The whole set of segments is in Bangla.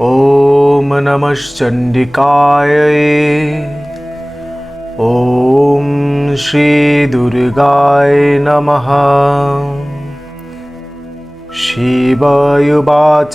ॐ नमश्चण्डिकाय ॐ श्रीदुर्गाय नमः। शिवयुवाच।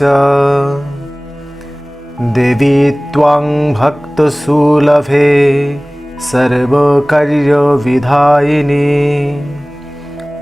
देवी त्वां भक्तसुलभे सर्वकार्यविधायिनी।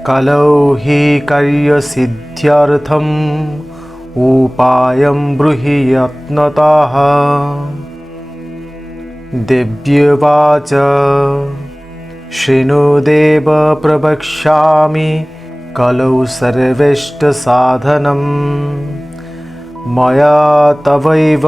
कलौ हि कार्यसिद्ध्यर्थम् उपायं ब्रूहि यत्नतः। देव्यवाच। शृणुदेव प्रवक्ष्यामि कलौ सर्वेष्टसाधनं मया तवैव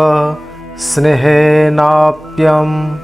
स्नेहेनाप्यं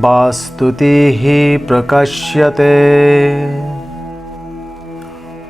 वास्तुतिः प्रकाश्यते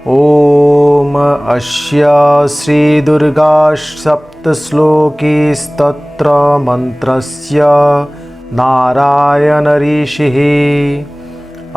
ॐ अस्य श्रीदुर्गासप्तश्लोकीस्तत्र मन्त्रस्य नारायणऋषिः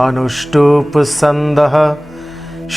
अनुष्टुप्सन्दः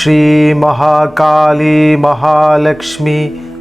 श्रीमहाकाली महालक्ष्मी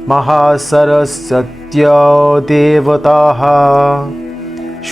महासरस्वत्यदेवताः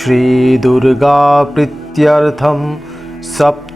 श्रीदुर्गाप्रीत्यर्थं सप्तश्लोकी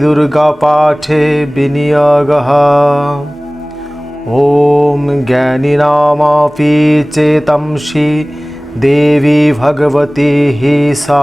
दुर्गापाठे विनियोगः। ॐ ज्ञानिनामापि चेतंसि देवी भगवती हि सा।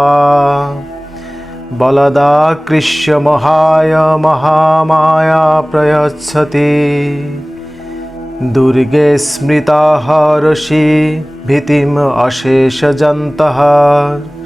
बलदाकृष्य महाय महामाया प्रयच्छति। दुर्गे स्मृता हर्षि भीतिम् अशेषजन्तः।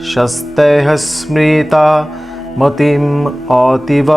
शस्तैः स्मृता मतिम् अतीव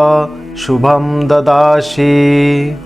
शुभं ददासि।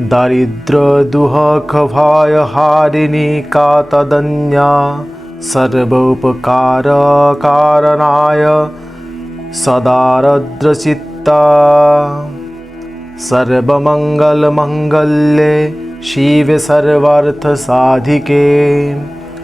दारिद्र्यदुःखभयहारिणी का तदन्या सर्वोपकारकारणाय सदारद्रचित्ता। सर्वमङ्गलमङ्गल्ये शिवे सर्वार्थसाधिके।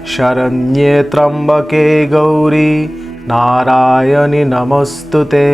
शरण्ये त्र्यम्बके गौरी नारायणि नमस्तु ते।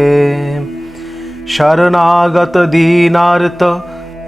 शरणागतदीनार्थ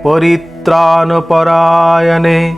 परित्राणपरायणे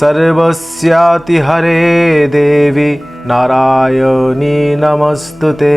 सर्वस्यातिहरे देवी नारायणी नमस्तु ते।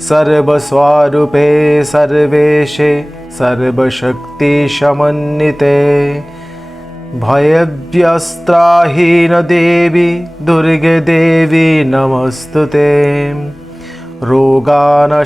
सर्वस्वरूपे सर्वेशे सर्वशक्तिसमन्विते भयव्यस्त्राहीनदेवी दुर्गे देवी नमस्तु ते रोगानशेषानपहंसि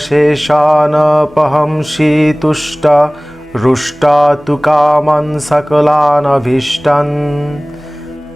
तुष्टा रुष्टा तु कामन् सकलानभीष्टन्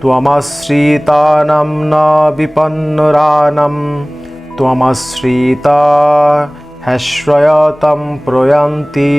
त्वमश्रितानं न विपन्नुरानं त्वमश्रिता ह्यश्रयतं प्रयन्ति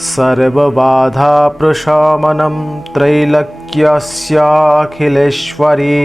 सर्वबाधाप्रशमनं त्रैलक्यस्याखिलेश्वरी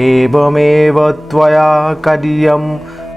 एवमेव त्वया कार्यम्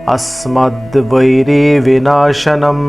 अस्मद्वैरीविनाशनम्।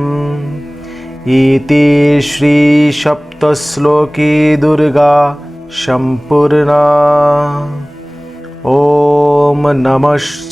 इति श्रीसप्तश्लोकी दुर्गा सम्पूर्णा। ॐ नमश्चण्डिकायै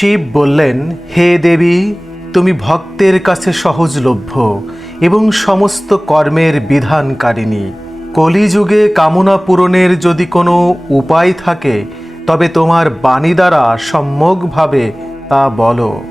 শিব বললেন, হে দেবী, তুমি ভক্তের কাছে সহজলভ্য এবং সমস্ত কর্মের বিধানকারিণী। কলিযুগে কামনা পূরণের যদি কোনো উপায় থাকে, তবে তোমার বাণী দ্বারা সম্যকভাবে তা বলো।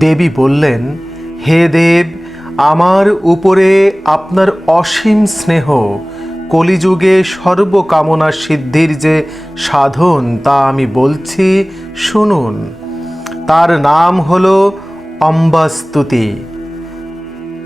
দেবী বললেন, হে দেব, আমার উপরে আপনার অসীম স্নেহ। কলিযুগে সর্বকামনা সিদ্ধির যে সাধন তা আমি বলছি, শুনুন। তার নাম হল অম্বাস্তুতি।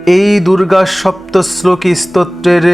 এই দুর্গা সপ্তশ্লোকী স্তোত্রের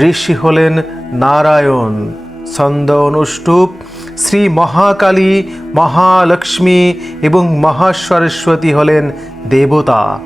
ঋষি হলেন নারায়ণ। ছন্দ অনুষ্টুপ শ্রী মহাকালী, মহালক্ষ্মী এবং মহাসরস্বতী হলেন দেবতা।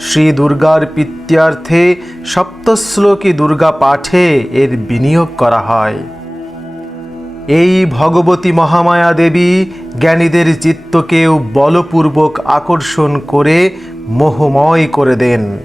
শ্রী দুর্গার পিত্যার্থে সপ্তশ্লোকী দুর্গা পাঠে এর বিনিয়োগ করা হয়। এই ভগবতী মহামায়া দেবী জ্ঞানীদের চিত্তকেও বলপূর্বক আকর্ষণ করে মোহময় করে দেন।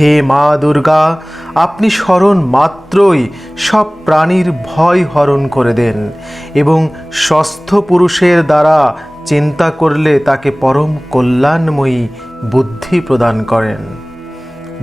হে মা দুর্গা, আপনি স্মরণ মাত্রই সব প্রাণীর ভয় হরণ করে দেন এবং ষষ্ঠ পুরুষের দ্বারা চিন্তা করলে তাকে পরম কল্যাণময়ী বুদ্ধি প্রদান করেন।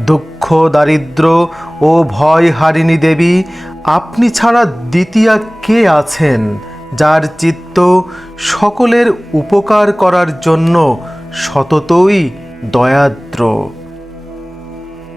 দুঃখ, দারিদ্র ও ভয় হারিণী দেবী আপনি ছাড়া দ্বিতীয়া কে আছেন যার চিত্ত সকলের উপকার করার জন্য সততই দয়াদ্র?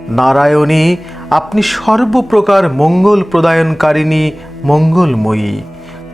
নারায়ণী, আপনি সর্বপ্রকার মঙ্গল প্রদায়নকারিণী মঙ্গলময়ী।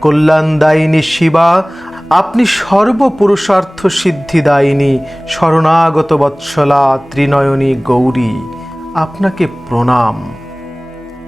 কল্যাণদায়িনী শিবা, আপনি সর্বপুরুষার্থ সিদ্ধিদায়িনী শরণাগত বৎসলা ত্রিনয়নী গৌরী। আপনাকে প্রণাম।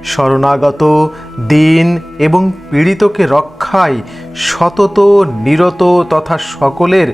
শরণাগত, দিন এবং পীড়িতকে রক্ষায় সতত, নিরত তথা সকলের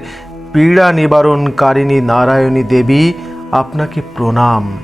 পীড়া নিবারণকারিণী নারায়ণী দেবী আপনাকে প্রণাম।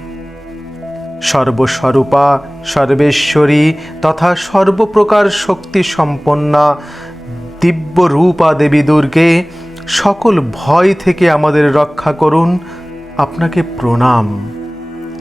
সর্বস্বরূপা, সর্বেশ্বরী তথা সর্বপ্রকার শক্তি সম্পন্না দিব্য রূপা দেবী দুর্গে, সকল ভয় থেকে আমাদের রক্ষা করুন, আপনাকে প্রণাম।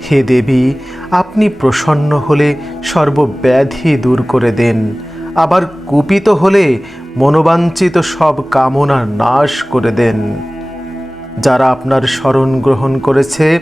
হে দেবী, আপনি প্রসন্ন হলে সর্বব্যাধি দূর করে দেন। আবার কুপিত হলে মনোবাঞ্ছিত সব কামনা নাশ করে দেন। যারা আপনার স্মরণ গ্রহণ করেছে,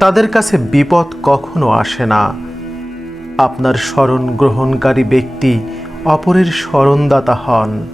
তাদের কাছে বিপদ কখনো আসে না। আপনার স্মরণ গ্রহণকারী ব্যক্তি অপরের শরণদাতা হন।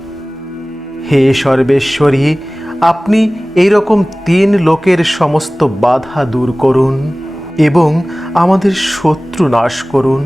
হে সর্বেশ্বরী, আপনি এইরকম তিন লোকের সমস্ত বাধা দূর করুন। এবং আমাদের শত্রু নাশ করুন।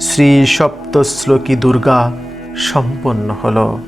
শ্রী সপ্তশ্লোকী দুর্গা সম্পন্ন হলো।